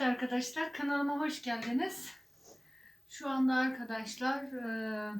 Evet arkadaşlar kanalıma hoş geldiniz. Şu anda arkadaşlar e,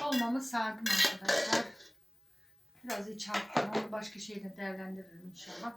dolmamı sardım arkadaşlar. Biraz iç attım onu başka şeyle değerlendiririm inşallah.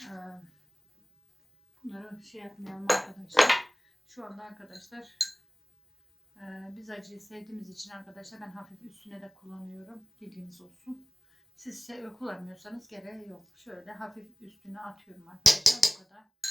E, bunları şey yapmayalım arkadaşlar. Şu anda arkadaşlar e, biz acıyı sevdiğimiz için arkadaşlar ben hafif üstüne de kullanıyorum. Bilginiz olsun. Siz se- kullanmıyorsanız gereği yok. Şöyle hafif üstüne atıyorum arkadaşlar bu kadar.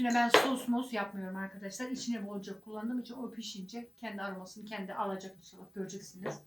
Üstüne ben sos mos yapmıyorum arkadaşlar. İçine bolca kullandığım için o pişince kendi aromasını kendi alacak inşallah göreceksiniz.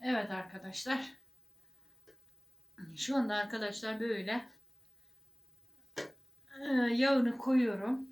Evet arkadaşlar. Şu anda arkadaşlar böyle e, yağını koyuyorum.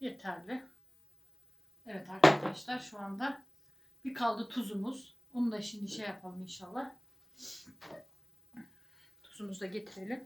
Yeterli. Evet arkadaşlar şu anda bir kaldı tuzumuz. Onu da şimdi şey yapalım inşallah. Tuzumuzu da getirelim.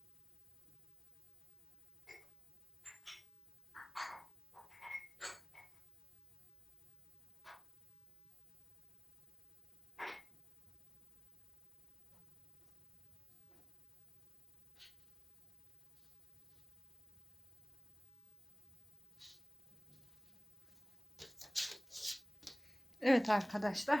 Evet arkadaşlar.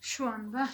Şu anda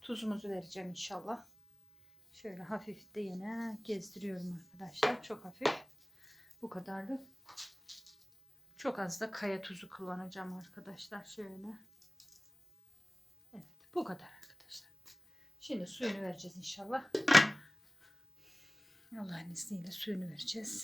tuzumuzu vereceğim inşallah. Şöyle hafif de yine gezdiriyorum arkadaşlar. Çok hafif. Bu kadarlık. Çok az da kaya tuzu kullanacağım arkadaşlar. Şöyle. Evet. Bu kadar arkadaşlar. Şimdi suyunu vereceğiz inşallah. Allah'ın izniyle suyunu vereceğiz.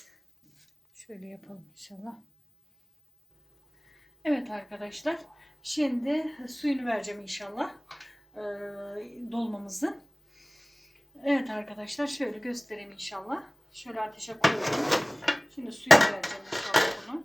Şöyle yapalım inşallah. Evet arkadaşlar. Şimdi suyunu vereceğim inşallah. Ee, dolmamızın. Evet arkadaşlar şöyle göstereyim inşallah. Şöyle ateşe koyuyorum. Şimdi suyunu vereceğim inşallah bunu.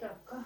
Dakika.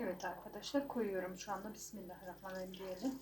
Evet arkadaşlar koyuyorum şu anda. Bismillahirrahmanirrahim diyelim.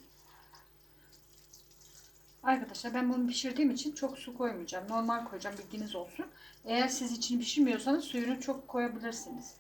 Arkadaşlar ben bunu pişirdiğim için çok su koymayacağım. Normal koyacağım bilginiz olsun. Eğer siz için pişirmiyorsanız suyunu çok koyabilirsiniz.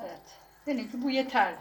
Evet. Benimki bu yeterli.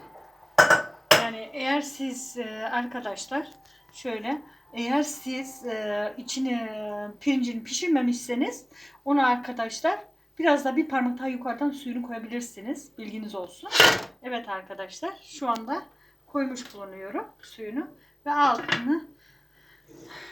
Yani eğer siz e, arkadaşlar şöyle eğer siz e, içini e, pirincini pişirmemişseniz onu arkadaşlar biraz da bir parmak daha yukarıdan suyunu koyabilirsiniz. Bilginiz olsun. Evet arkadaşlar şu anda koymuş bulunuyorum suyunu ve altını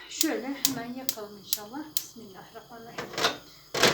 Şöyle hemen yapalım inşallah. Bismillahirrahmanirrahim.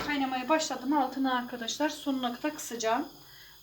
Kaynamaya başladım. Altını arkadaşlar sonuna kadar kısacağım.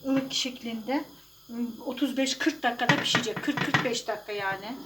Ilık şeklinde. 35-40 dakikada pişecek. 40-45 dakika yani.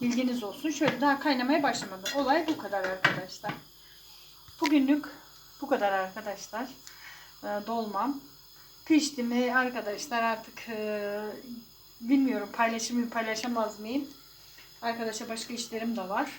Bilginiz olsun. Şöyle daha kaynamaya başlamadı. Olay bu kadar arkadaşlar. Bugünlük bu kadar arkadaşlar. Ee, Dolmam. Pişti mi arkadaşlar artık e, bilmiyorum paylaşır mıyım paylaşamaz mıyım. Arkadaşlar başka işlerim de var.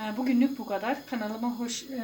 Ee, Bugünlük bu kadar. Kanalıma hoş e,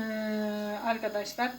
arkadaşlar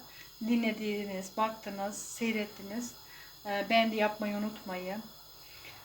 dinlediğiniz, baktınız, seyrettiniz. E, beğendi yapmayı unutmayın.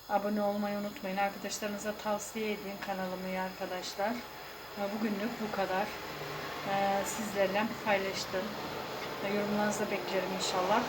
Abone olmayı unutmayın. Arkadaşlarınıza tavsiye edin kanalımı arkadaşlar. E, Bugünlük bu kadar. Sizlerle paylaştım. E, Yorumlarınızı beklerim inşallah.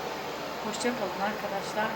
Hoşça kalın arkadaşlar.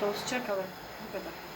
Dostça kalın. Bu kadar.